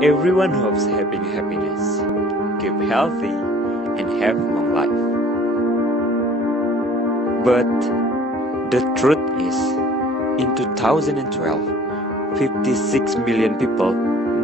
Everyone hopes having happiness, keep healthy, and have long life. But the truth is, in 2012, 56 million people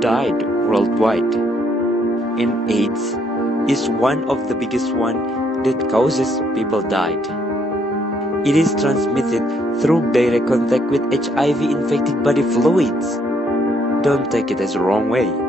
died worldwide. And AIDS is one of the biggest one that causes people died. It is transmitted through direct contact with HIV infected body fluids. Don't take it as wrong way.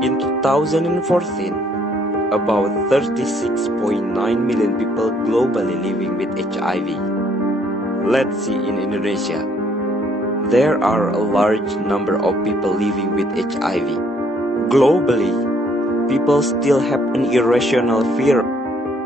In 2014, about 36.9 million people globally living with HIV. Let's see in Indonesia. There are a large number of people living with HIV. Globally, people still have an irrational fear.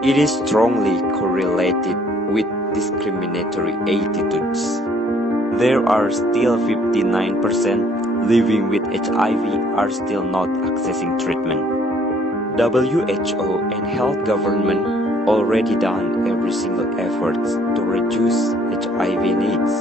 It is strongly correlated with discriminatory attitudes. There are still 59% living with HIV are still not accessing treatment. WHO and health government already done every single efforts to reduce HIV needs.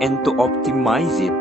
And to optimize it,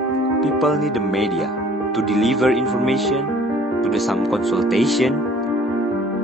people need the media to deliver information, to do some consultation,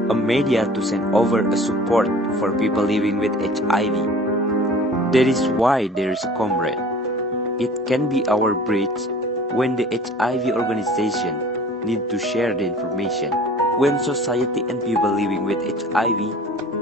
a media to send over a support for people living with HIV that is why there is Comrade. It can be our bridge when the HIV organization need to share the information. When society and people living with HIV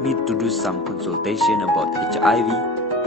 need to do some consultation about HIV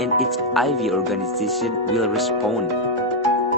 and HIV organization will respond.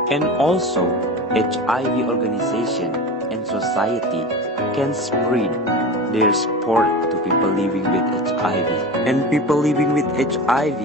And also HIV organization and society can spread their support to people living with HIV. And people living with HIV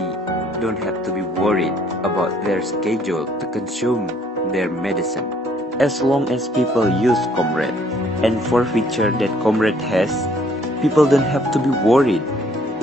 don't have to be worried about their schedule to consume their medicine. As long as people use Comrade and for feature that Comrade has, people don't have to be worried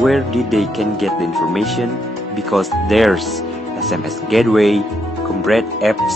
where did they can get the information because there's SMS gateway, Comrade apps,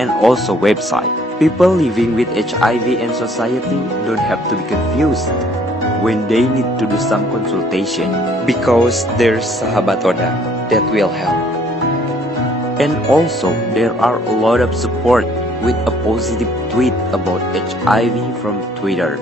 and also website. People living with HIV and society don't have to be confused when they need to do some consultation because there's Sahabat ODHA that will help. And also, there are a lot of support with a positive tweet about HIV from Twitter.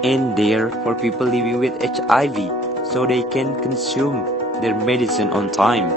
And there for people living with HIV so they can consume their medicine on time.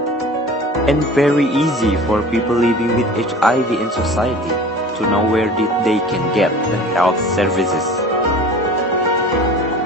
And very easy for people living with HIV in society to know where they can get the health services.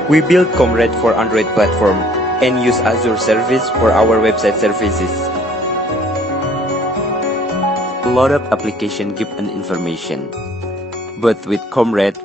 We built Comrade for Android platform and use Azure service for our website services. A lot of application give an information, but with Comrade,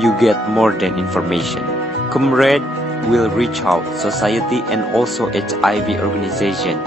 you get more than information. Comrade will reach out society and also HIV organization,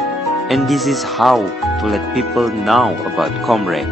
and this is how to let people know about Comrade.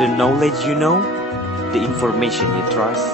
The knowledge you know, the information you trust,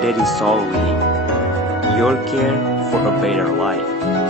that is all we need. Your care for a better life.